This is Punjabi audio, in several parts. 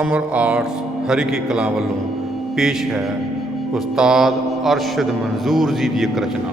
ਅਮਰ ਆਰਟਸ ਹਰੀਕੀ ਕਲਾਂ ਵੱਲੋਂ ਪੇਸ਼ ਹੈ ਉਸਤਾਦ ਅਰਸ਼ਦ ਮਨਜ਼ੂਰ ਜੀ ਦੀ ਇੱਕ ਰਚਨਾ।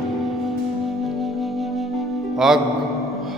ਅਗ,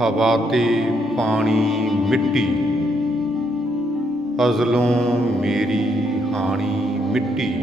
ਹਵਾ ਤੇ ਪਾਣੀ, ਮਿੱਟੀ। ਅਜ਼ਲੋਂ ਮੇਰੀ ਹਾਣੀ ਮਿੱਟੀ।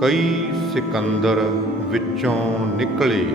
ਕਈ ਸਿਕੰਦਰ ਵਿੱਚੋਂ ਨਿਕਲੇ।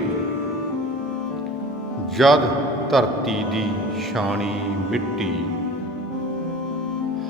ਜਦ ਧਰਤੀ ਦੀ ਛਾਣੀ ਮਿੱਟੀ।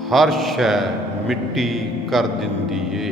ਹਰ ਸ਼ੈ ਮਿੱਟੀ ਕਰ ਦਿੰਦੀ ਏ।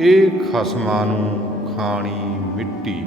ਇਹ ਖਸਮਾਂ ਨੂੰ ਖਾਣੀ ਮਿੱਟੀ।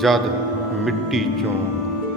ਜਦ ਮਿੱਟੀ ਚੋਂ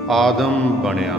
ਆਦਮ ਬਣਿਆ,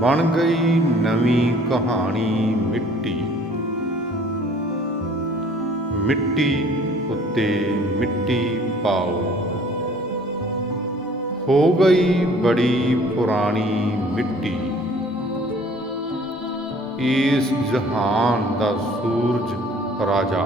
ਬਣ ਗਈ ਨਵੀਂ ਕਹਾਣੀ ਮਿੱਟੀ। ਮਿੱਟੀ ਉੱਤੇ ਮਿੱਟੀ ਪਾਓ। ਹੋ ਗਈ ਬੜੀ ਪੁਰਾਣੀ ਮਿੱਟੀ। ਇਸ ਜਹਾਨ ਦਾ ਸੂਰਜ ਰਾਜਾ।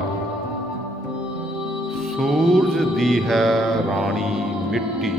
ਸੂਰਜ ਦੀ ਹੈ ਰਾਣੀ ਮਿੱਟੀ।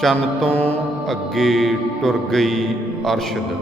ਚੰਨ ਤੋਂ ਅੱਗੇ ਟੁਰ ਗਈ ਅਰਸ਼ਦ।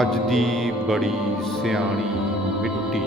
ਅੱਜ ਦੀ ਬੜੀ ਸਿਆਣੀ ਮਿੱਟੀ।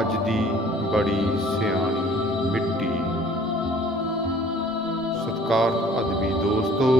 ਅੱਜ ਦੀ ਬੜੀ ਸਿਆਣੀ ਮਿੱਟੀ। ਸਤਿਕਾਰ ਅਦਬੀ ਦੋਸਤੋ,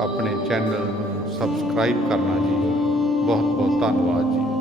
ਆਪਣੇ ਚੈਨਲ ਨੂੰ ਸਬਸਕ੍ਰਾਈਬ ਕਰਨਾ ਜੀ। ਬਹੁਤ ਬਹੁਤ ਧੰਨਵਾਦ ਜੀ।